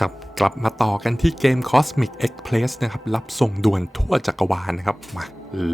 กับกลับมาต่อกันที่เกม Cosmic Express นะครับ รับส่งด่วนทั่วจักรวาลนะครับ มา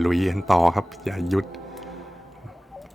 ลุยกันต่อครับ อย่าหยุด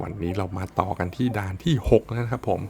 วันนี้เรามาต่อกันที่ด่านที่6แล้วนะครับผม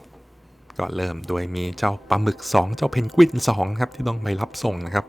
ก็เริ่มโดยมีเจ้าปลาหมึก 2 เจ้าเพนกวิน2ครับที่ต้องไปรับส่งนะครับ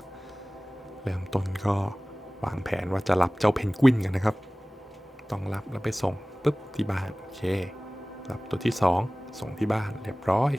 เริ่มต้นก็วางแผนว่าจะรับเจ้าเพนกวินกันนะครับ ต้องรับแล้วไปส่งปุ๊บที่บ้านโอเค รับตัวที่ 2 ส่งที่บ้านเรียบร้อย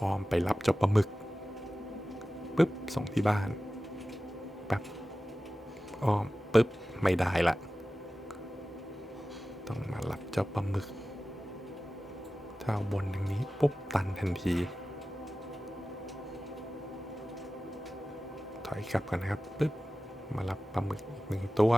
ออมไปรับเจ้าปลาหมึก ปุ๊บ ส่งที่บ้านแป๊บอ้อมปุ๊บ ไม่ได้ละ ต้องมารับเจ้าปลาหมึก ถ้าเอาบนอย่างนี้ปุ๊บตันทันที ถอยกลับกันนะครับปุ๊บ มารับปลาหมึกอีกหนึ่งตัว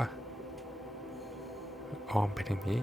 อ้อมไปทางนี้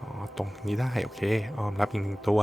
อ๋อ ตรงนี้ได้ โอเค อ้อมรับอีกหนึ่งตัว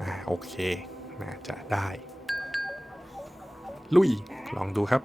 อ่า โอเค น่าจะได้ ลุย ลองดูครับ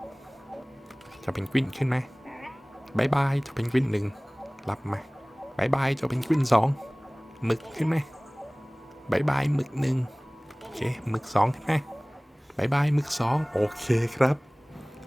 จะเป็นกวินขึ้นไหมบายบายจะเป็นกวินหนึ่งรับมาบายบายจะเป็นกวินสองหมึกขึ้นไหมบายบายหมึกหนึ่งโอเคหมึกสองขึ้นไหมบายบายหมึกสองโอเคครับ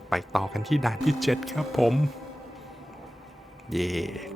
ไปต่อกันที่ด่านที่7ครับผม เย่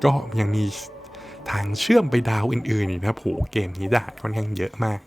ก็ยังมีทางเชื่อมไปดาวอื่นๆอีกนะโหเกมนี้ด่านค่อนข้างเยอะมาก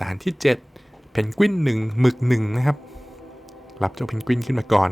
ด่านที่ 7 เพนกวินหนึ่งหมึกหนึ่งนะครับ รับเจ้าเพนกวินขึ้นมาก่อน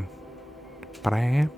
แป๊บ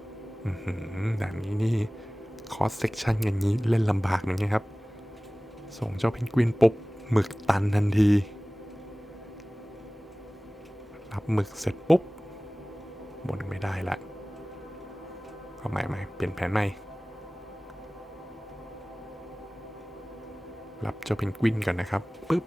อื้อหือด่านนี้นี่คอสเซ c ชันอย่างนี้เล่นลำบากเหมือนกันครับ ส่งเจ้าเพนกวินปุ๊บหมึกตันทันที รับหมึกเสร็จปุ๊บบนไม่ได้ละก็ใหม่ใหม่เปลี่ยนแผนใหม่ รับเจ้าเพนกวินก่อนนะครับปุ๊บ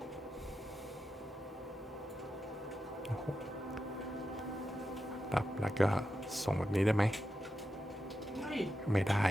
โอ้โห รับแล้วก็ส่งแบบนี้ได้ไหม ไม่ได้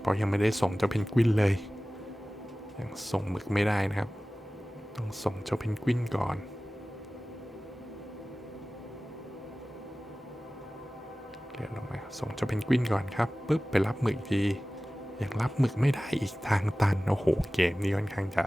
เพราะยังไม่ได้ส่งเจ้าเพนกวินเลย ยังส่งหมึกไม่ได้นะครับ ต้องส่งเจ้าเพนกวินก่อน เลื่อนลงมาส่งเจ้าเพนกวินก่อนครับปุ๊บไปรับหมึกอีกที ยังรับหมึกไม่ได้อีกทางตัน โอ้โห เกมนี้ค่อนข้างจะ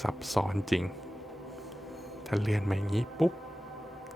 ซับซ้อนจริง ถ้าเลื่อนมาอย่างนี้ปุ๊บ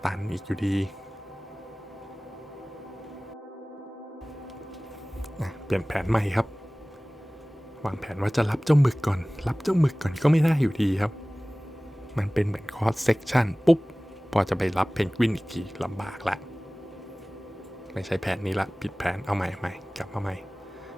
ตันอีกอยู่ดี ลี่ยนแผนใหม่ครับ วางแผนว่าจะรับเจ้าหมึกก่อน รับเจ้าหมึกก่อนก็ไม่ได้อยู่ดีครับ มันเป็นเหมือนคอร์สเซกชันปุ๊บ พอจะไปรับเพนกวินอีกทีลำบากละ ไม่ใช่แผนนี้ละผิดแผนเอาใหม่ใหม่กลับมาใหม่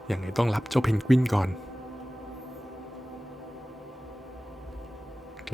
อย่างไรต้องรับเจ้าเพนกวินก่อน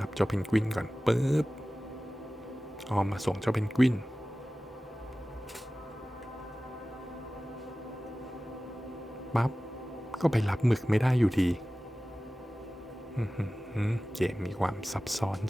รับเจ้าเพนกวินก่อนปึ๊บออมมาส่งเจ้าเพนกวิน ปั๊บก็ไปรับหมึกไม่ได้อยู่ดี เกมมีความซับซ้อน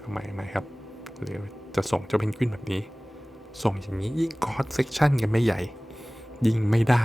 ทำไมไหมครับ หรือจะส่งเจ้าเพนกวินแบบนี้ ส่งอย่างนี้ยิ่งคอร์สเซกชันกันไม่ใหญ่ ยิ่งไม่ได้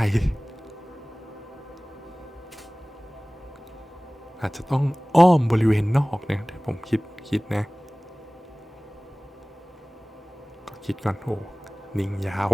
อาจจะต้องอ้อมบริเวณนอกนะถ้าผมคิดคิดนะ ก็คิดก่อนโอ้ นิ่งยาว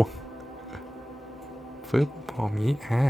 ฟึบพอมีอ่า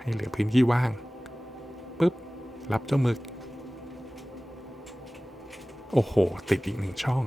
ให้เหลือพื้นที่ว่างปึ๊บรับเจ้าหมึก โอ้โห ติดอีกหนึ่งช่อง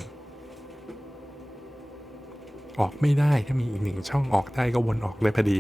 ออกไม่ได้ถ้ามีอีกหนึ่งช่องออกได้ก็วนออกเลยพอดี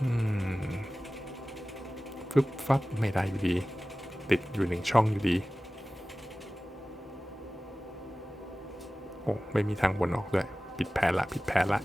อืมฟึบฟับไม่ได้อยู่ดี ติดอยู่หนึ่งช่องอยู่ดี โอ้ ไม่มีทางวนออกด้วย ปิดแผนละปิดแผนละ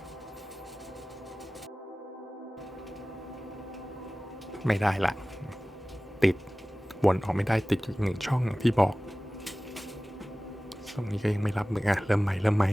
ไม่ได้ละ ติดวนออกไม่ได้ติดอยู่อีกหนึ่งช่องอย่างที่บอกช่องนี้ก็ยังไม่รับเหมือนกันเริ่มใหม่เริ่มใหม่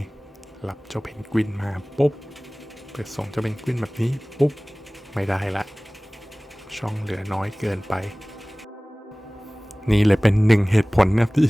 รับเจ้าเพนกวินมาปุ๊บไปส่งเจ้าเพนกวินแบบนี้ปุ๊บไม่ได้ละ ช่องเหลือน้อยเกินไปนี่เลยเป็นหนึ่งเหตุผลนะที่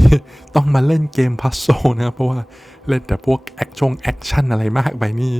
ต้องมาเล่นเกมพัซโซนะครับเพราะว่า เล่นแต่พวกแอคชงแอคชั่นอะไรมากไปนี่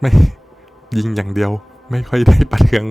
ไม่ยิงอย่างเดียว ไม่ค่อยได้ประเทือง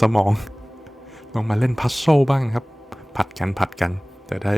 สมองต้องมาเล่นพัซโซบ้างครับ ผัดกันผัดกัน จะได้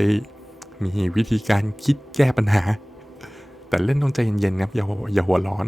มีวิธีการคิดแก้ปัญหา แต่เล่นต้องใจเย็นๆครับอย่าหัวอย่าหัวร้อน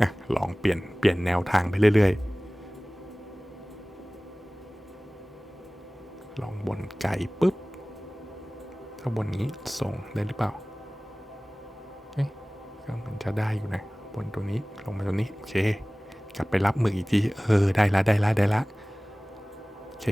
อลองเปลี่ยนเปลี่ยนแนวทางไปเรื่อยๆ ลองบนไก่ปุ๊บข้าบนนี้ส่งได้หรือเปล่า ก็มันจะได้อยู่นะ บนตรงนี้ลงมาตรงนี้ โอเค กลับไปรับหมึกอีกที เออ ได้ละได้ละได้ละ โอเค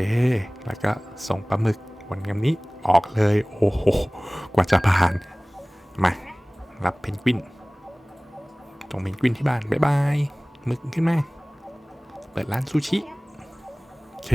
แล้วก็ส่งปลาหมึกบนกำนี้ออกเลย โอ้โห กว่าจะผ่าน มา รับเพนกวิน ตรงเพนกวินที่บ้าน บ๊ายบายหมึกขึ้นมา เปิดร้านซูชิ โอเค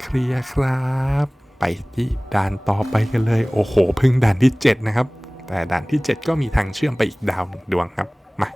เคลียร์ครับ ไปที่ด่านต่อไปกันเลย โอ้โหเพึ่งด่านที่ 7 นะครับ แต่ด่านที่ 7 ก็มีทางเชื่อมไปอีกดาวหนึ่งดวงครับ มา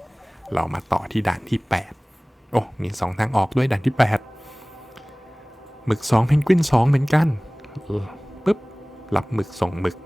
เรามาต่อที่ด่านที่ 8 โอ้ มี 2 ทางออกด้วยด่านที่ 8 หมึก2เพนกวิน2เหมือนกันปึ๊บ รับหมึกส่งหมึก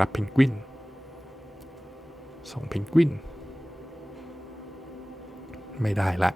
รับเพนกวิน ส่งเพนกวิน ไม่ได้ละ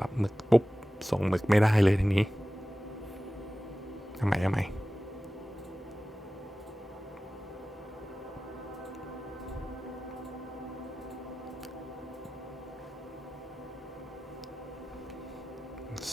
รับหมึกปุ๊บ ส่งหมึกไม่ได้เลยทีนี้ทำไมทำไม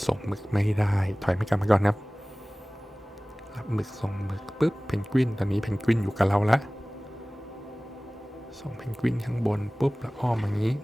ส่งหมึกไม่ได้ ถอยไม่กลับมาก่อนครับ รับหมึกส่งหมึกปุ๊บเพนกวินตอนนี้เพนกวินอยู่กับเราละส่งเพนกวินข้างบนปุ๊บแล้วอ้อมอย่างนี้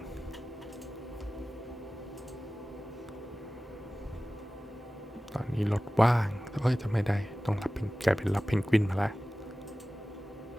ตอนนี้รถว่างแล้วก็จะไม่ได้ต้องรับเพนกลายเป็นรับเพนกวินมาแล้ว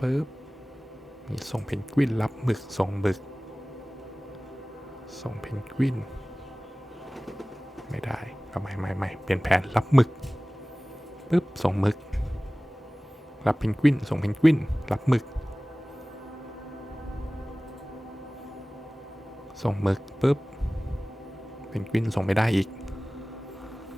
ปุ๊บมีส่งเพนกวินรับหมึกส่งหมึก ส่งเพนกวิน ไม่ได้ก็ไม่ไม่ไม่เปลี่ยนแผนรับหมึกปุ๊บส่งหมึก รับเพนกวินส่งเพนกวินรับหมึก ส่งหมึกปุ๊บเพนกวินส่งไม่ได้อีก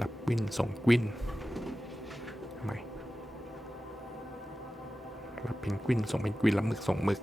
รับวินส่งกวินทำไมรับเพนกวินส่งเพนกวินรับหมึกส่งหมึก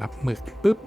รับหมึกปุ๊บ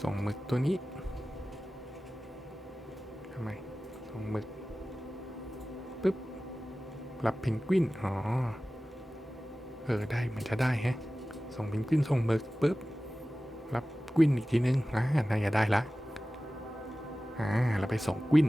ส่งหมึกตัวนี้ทำไม ส่งหมึกปุ๊บ รับเพนกวิน อ๋อ เออ ได้มันจะได้แฮะ ส่งเพนกวิน ส่งหมึกปุ๊บ รับกวินอีกทีนึง อ่าน่าจะได้ละ อ่า เราไปส่งกวิน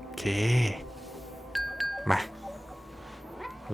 โอเค มา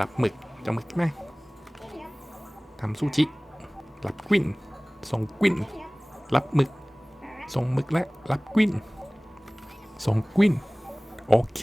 รับหมึกจะหมึกไหม ทำซูชิ รับกวินส่งกวิน รับหมึก ส่งหมึกและรับกวิน ส่งกวิน โอเค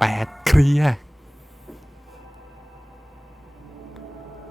แปดเคลียร์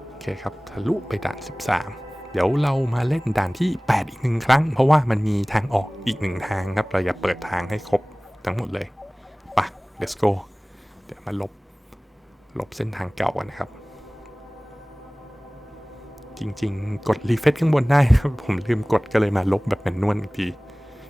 โอเคครับทะลุไปด่าน 13 เดี๋ยวเรามาเล่นด่านที่ 8 อีกหนึ่งครั้ง เพราะว่ามันมีทางออกอีกหนึ่งทางครับ เราอย่าเปิดทางให้ครบทั้งหมดเลยปะ let's go เดี๋ยวมาลบ ลบเส้นทางเก่ากันนะครับ จริง ๆ กดรีเฟซข้างบนได้ครับผมลืมกดก็เลยมาลบแบบแมนนวลอีกที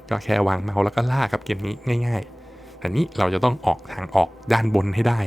ก็แค่วางเมาส์แล้วก็ลากครับเกมนี้ง่าย ๆ แต่นี้เราจะต้องออกทางออกด้านบนให้ได้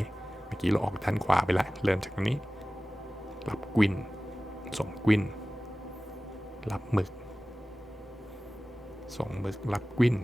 เมื่อกี้เราออกด้านขวาไปแล้วเริ่มจากตรงนี้รับกวิน ส่งกวิน รับหมึก ส่งหมึกรับกวิน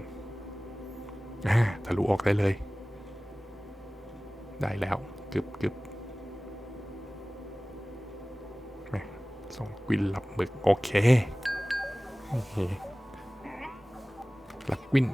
อ่าทะลุออกได้เลย ได้แล้วกึบกึบ ส่งกวินรับหมึก โอเครับกวิน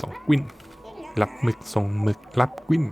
ส่งกวินรับหมึกส่งหมึกรับกวิน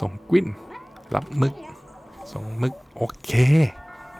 ส่งกวินรับหมึกส่งหมึก โอเค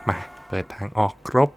มา เปิดทางออกครบ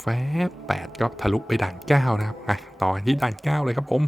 แฟบแปดก็ทะลุไปด่านเก้านะครับมาต่อนที่ด่านเก้าเลยครับผม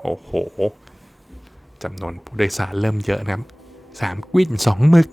โอ้โหจำนวนผู้โดยสารเริ่มเยอะนะครับสามกวินสองหมึก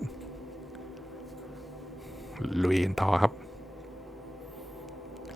ลุยกันต่อครับ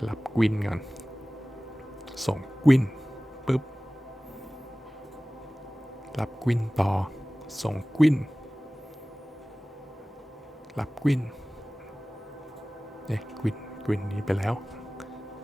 รับกวินก่อน ส่งกวินปุ๊บ รับกวินต่อ ส่งกวิน รับกวินเนี่ยกวินกวินนี้ไปแล้ว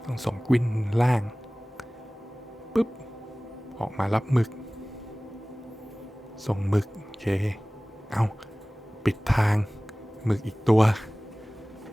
ต้องส่งกวินล่างปุ๊บ ออกมารับหมึก ส่งหมึกโอเค เอาปิดทางหมึกอีกตัว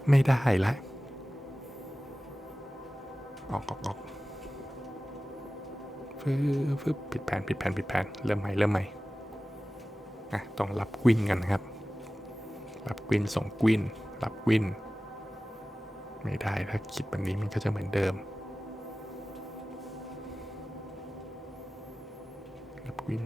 ไม่ได้ละออกออกออกฟึบฟึบผิดแผนผิดแผนผิดแผนเริ่มใหม่เริ่มใหม่อะต้องรับกวินกันนะครับ รับกวินส่งกวิน รับกวิน ไม่ได้ถ้าคิดแบบนี้มันก็จะเหมือนเดิม รับกวิน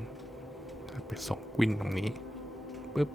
ไปส่งกวินตรงนี้ปุ๊บ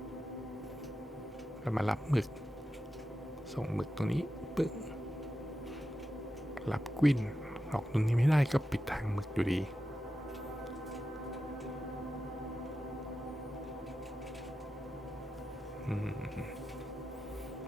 แล้วมารับหมึก ส่งหมึกตรงนี้ปึ๊บรับกวินออกตรงนี้ไม่ได้ก็ปิดทางหมึกอยู่ดี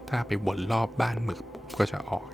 ถ้าไปวนรอบบ้านหมึกก็จะออก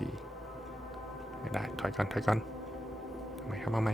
ดี ไม่ได้ถอยก่อนถอยก่อนทำไมครับทำไม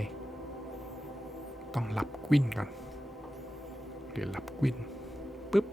ต้องรับกวินก่อน เดี๋ยวรับกวินปุ๊บ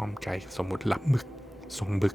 อ้อมไก่สมมุติรับหมึกส่งหมึก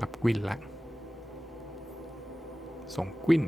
รับกวินละส่งกวิน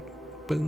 ปึ้ง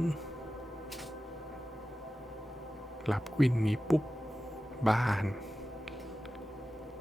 รับกวินนี้ปุ๊บบาน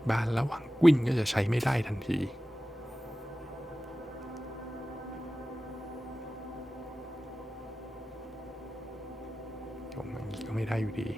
บานระหว่างกวินก็จะใช้ไม่ได้ทันทีจมอย่างนี้ก็ไม่ได้อยู่ดี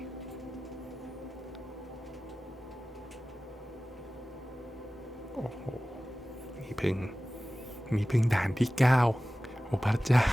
พึ่งนี่เพึ่งด่านที่เก้าโอ้พระเจ้า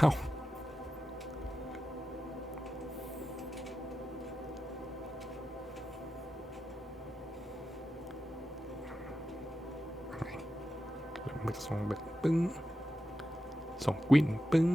แล้วมึกส่งแบึกปึ้ง ส่งกวินปึ้ง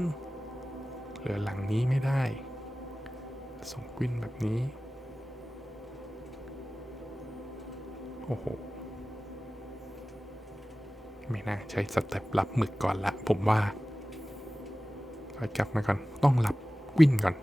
เหลือหลังนี้ไม่ได้ ส่งกวินแบบนี้ โอ้โห ไม่น่าใช้สเต็ปรับหมึกก่อนละ ผมว่าถอยกลับมาก่อน ต้องรับกวินก่อน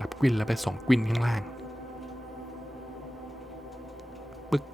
รับกวินแล้วไปส่งกวินข้างล่างปึ๊ก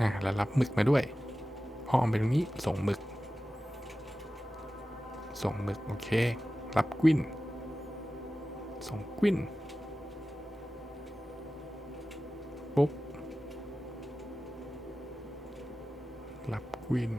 อ่าแล้วรับหมึกมาด้วยอ้อมไปตรงนี้ส่งหมึก ส่งหมึก โอเค รับกวิน ส่งกวิน วิน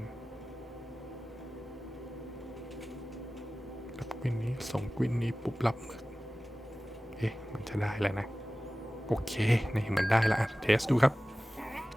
รับกวินนี้ส่งกวินนี้ปุ๊บรับหมึก เอ๊ะ มันจะได้แล้วนะ โอเค นี่มือนได้ละเทสดูครับ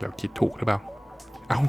เราคิดถูกหรือเปล่า เอา้า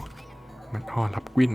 มันอ้อรับกวิน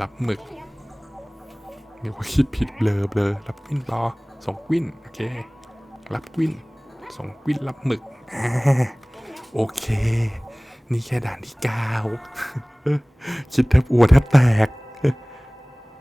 รับหมึกนี่ว่าคิดผิดเบลอเบลอรับกวินรอส่งกวิน โอเค รับกวิน ส่งกวินรับหมึกอโอเค นี่แค่ด่านที่เก้า คิดแทบอวดแทบแตก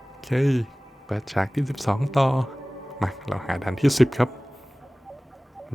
โอเคเปิดฉากที่ 12 ต่อ มา เราหาด่านที่ 10 ครับ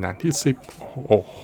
ด่านที่ 10 โอ้โห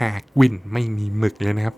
หากวินไม่มีหมึกเลยนะครับ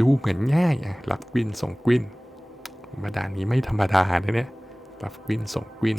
ดูเหมือนง่ายอะรับกวินส่งกวินมาด่านนี้ไม่ธรรมดานะเนี่ยรับกวินส่งกวิน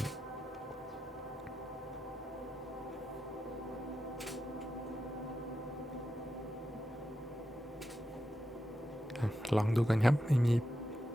ลองดูกันครับไม่มี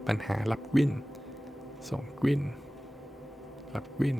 ปัญหารับวิน ส่งวิน รับวิน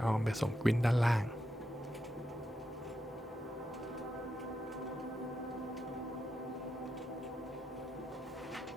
เอาไปส่งวินด้านล่าง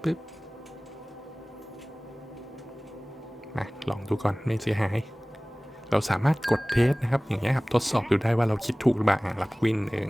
ปึ๊บมาลองดูก่อนไม่เสียหาย เราสามารถกดเทสนะครับ อย่างเงี้ยครับ ทดสอบดูได้ว่าเราคิดถูกหรือเปล่ารับวินเอง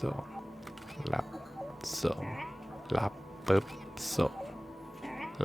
สอง รับสองรับปึ๊บส่ง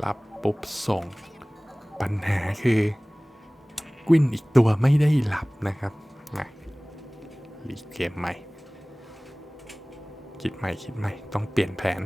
รับปุ๊บส่ง ปัญหาคือกวินอีกตัวไม่ได้รับนะครับมารีเกมใหม่ คิดใหม่คิดใหม่ ต้องเปลี่ยนแผน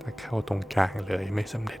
ถ้าเข้าตรงกลางเลยไม่สำเร็จ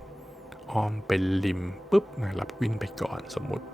อ้อมเป็นริมปุ๊บนะรับวินไปก่อนสมมติ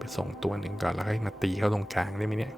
ไปส่งตัวหนึ่งก่อนแล้วค่อยมาตีเข้าตรงกลางได้ไหมเนี่ย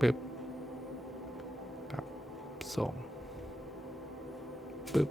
ปุ๊บครับส่งปุ๊บ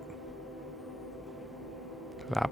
รับ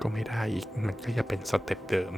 ก็ไม่ได้อีก มันก็จะเป็นสเต็ปเดิม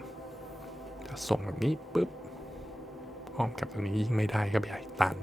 ถ้าส่งแบบนี้ปุ๊บอ้อมกลับตรงนี้ยิ่งไม่ได้ก็ใหญ่ตัน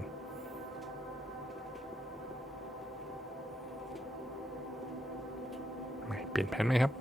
เปลี่ยนแผนไหมครับ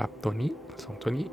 รับตัวนี้ ส่งตัวนี้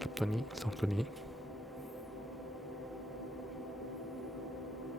รับตัวนี้ ส่งตัวนี้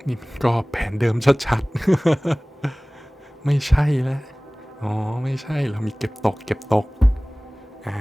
นี่มันก็แผนเดิมชัดๆ ไม่ใช่แล้ว อ๋อ ไม่ใช่ เรามีเก็บตก เก็บตก อ่า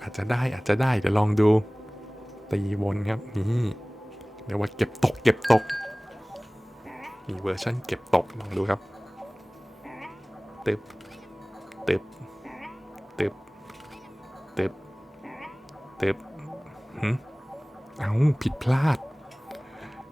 อาจจะได้ อาจจะได้ เดี๋ยวลองดู ตีวนครับ นี่ เรียกว่าเก็บตก เก็บตก มีเวอร์ชันเก็บตกลองดูครับ ตึบ ตึบ ตึบ ตึบ ตึบหืมเอาผิดพลาด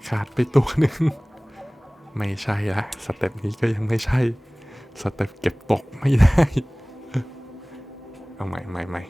ขาดไปตัวหนึ่ง ไม่ใช่ละสเต็ปนี้ก็ยังไม่ใช่ สเต็ปเก็บตกไม่ได้ เอาใหม่ใหม่ใหม่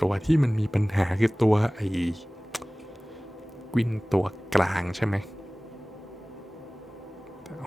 ตัวที่มันมีปัญหาคือตัวไอ้กวินตัวกลางใช่ไหม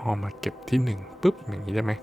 เอามาเก็บที่หนึ่งปุ๊บอย่างนี้ได้ไหม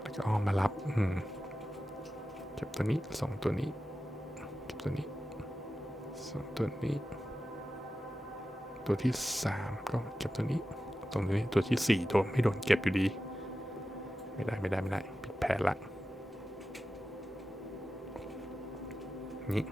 แล้วก็เอามารับอืมเก็บตัวนี้ส่งตัวนี้ เก็บตัวนี้ส่งตัวนี้ ตัวที่สามก็เก็บตัวนี้ ตรงนี้ตัวที่สี่โดนไม่โดนเก็บอยู่ดี ไม่ได้ไม่ได้ไม่ได้ผิดแผนละนี่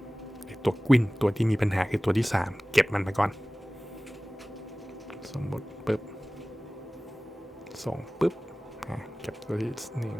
ไอตัวกวินตัวที่มีปัญหาคือตัวที่สามเก็บมันมาก่อน สมมติปึ๊บส่งปึ๊บอะเก็บตัวที่หนึ่ง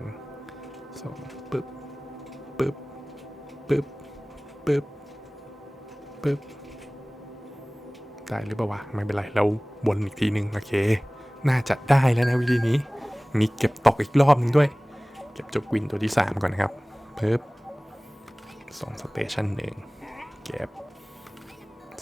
ส่งปึ๊บปึ๊บปึ๊บปึ๊บปึ๊บได้หรือเปล่าวะไม่เป็นไรเราวนอีกทีหนึ่งโอเค น่าจะได้แล้วนะวิธีนี้ มีเก็บตกอีกรอบหนึงด้วย เก็บจกวินตัวที่ 3 ก่อนนะครับเพิ่มสองสเตชันหนึ่งเก็บ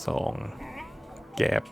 สองเก็บ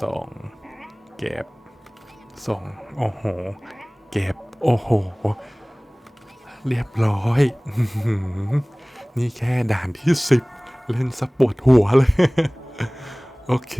สองเก็บสองโอ้โห เก็บ โอ้โห เรียบร้อย นี่แค่ด่านที่10เล่นสะปวดหัวเลย โอเค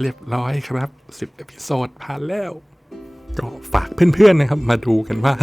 เรียบร้อยครับ10เอพิโซดผ่านแล้ว ก็ฝากเพื่อนๆนะครับ มาดูกันว่า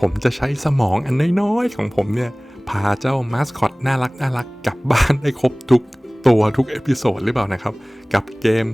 ผมจะใช้สมองอันน้อยๆ ของผมเนี่ย พาเจ้ามาสคอตน่ารักน่ารักกลับบ้านได้ครบทุก ตัวทุกเอพิโซดหรือเปล่านะครับ กับเกม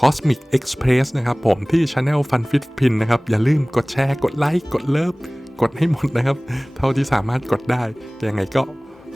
Cosmic Express นะครับ ผมที่ Channel Fun Fit Pin นะครับ อย่าลืมกดแชร์ กดไลค์ กดเลิฟ กดให้หมดนะครับ เท่าที่สามารถกดได้ ยังไงก็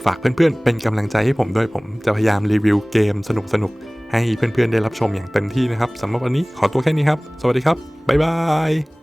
ฝากเพื่อนๆ เป็นกำลังใจให้ผมด้วยผมจะพยายามรีวิวเกมสนุกๆ ให้เพื่อนๆ ได้รับชมอย่างเต็มที่นะครับสำหรับวันนี้ขอตัวแค่นี้ครับ สวัสดีครับ บ๊ายบาย